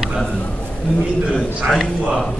나라는 국민들의 자유와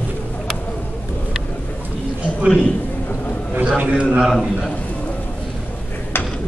이 주권이 보장되는 나라입니다.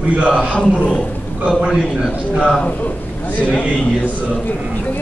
우리가 함부로 국가 권력이나 기타 세력에 의해서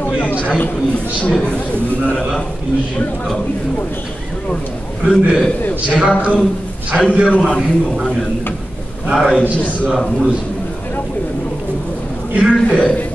우리의 자유권이 침해될 수 없는 나라가 민주주의 국가입니다. 그런데 제각각 자유대로만 행동하면 나라의 질서가 무너집니다. 이럴 때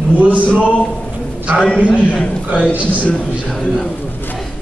무엇으로 자유민주주의 국가의 질서를 유지하느냐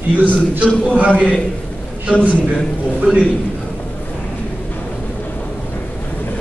이것은 적법하게 형성된 공권력입니다.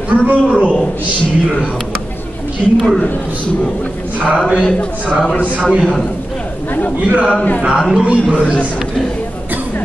불법으로 시위를 하고 긴물 부수고 사람의 사람을 상해하는 이러한 난동이 벌어졌을 때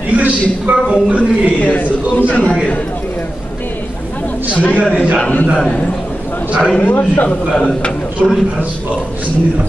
이것이 국가 공권력에 의해서 엄정하게 처리가 되지 않는다면 자유민주주의 국가는 존립할 수가 없습니다.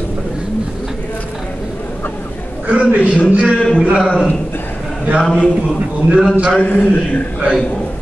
그런데 현재 우리나라는 대한민국은 엄연한 자유민주주의 국가이고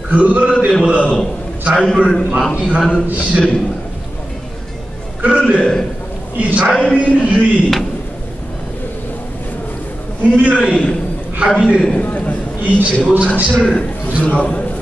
그 어느 때보다도 자유를 만끽하는 시절입니다. 그런데 이 자유민주주의 국민의 합의된 이 제도 자체를 부정하고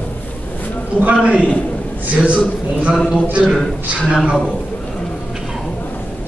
북한의 세습 공산 독재를 찬양하고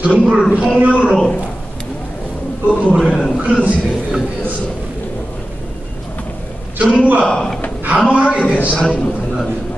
정부를 폭력으로 엎어버리는 그런 세력들에 대해서 정부가 단호하게 대처하지 못한다면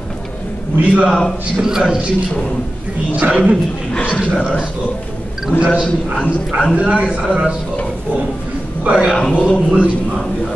우리가 지금까지 지켜온 이 자유민주주의를 지켜나갈 수가 없고 우리 자신이 안, 안전하게 살아갈 수가 없고 국가의 안보도 무너진 마음입니다.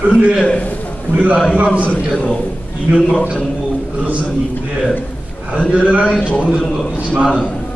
그런데 우리가 유감스럽게도 이명박 정부 들어선 이후에 다른 여러 가지 좋은 점도 있지만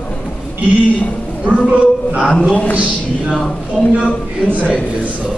이 불법 난동 시위나 폭력 행사에 대해서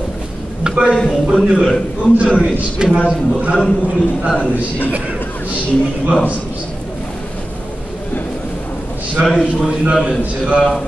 국가의 공권력을 엄정하게 집행하지 못하는 부분이 있다는 것이 심히 유감스럽습니다. 시간이 주어진다면 제가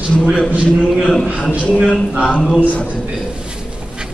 1996년 한총련 난동 사태 때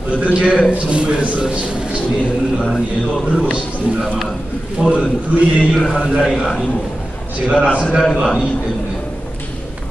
어떻게 정부에서 처리했는가 하는 예도 들고 싶습니다만 오늘은 그 얘기를 하는 자리가 아니고 제가 나설 자리가 아니기 때문에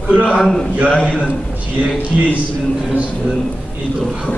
그러한 이야기는 뒤에 기회 있으면 드릴 수 있는 있도록 하고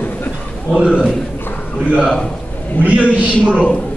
오늘은 우리가 우리의 힘으로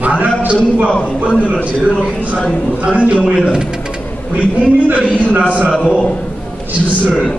만약 정부가 공권력을 제대로 행사하지 못하는 경우에는 우리 국민들이 일어나서라도 질서를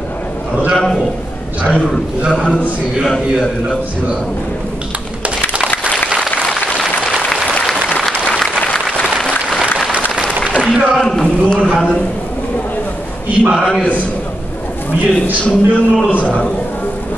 바로잡고 자유를 보장하는 세계가 되어야 된다고 생각합니다. 이러한 운동을 하는 이 마당에서 우리의 청년 노릇을 하고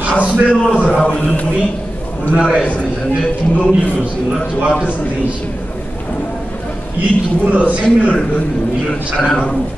화수대 노릇을 하고 있는 분이 우리나라에서는 현재 김동길 교수님과 조합태 선생이십니다. 이 두 분의 생명을 건 우리를 찬양하고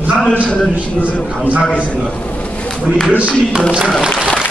부산을 찾아주신 것을 감사하게 생각합니다. 우리 열심히 전천합니다.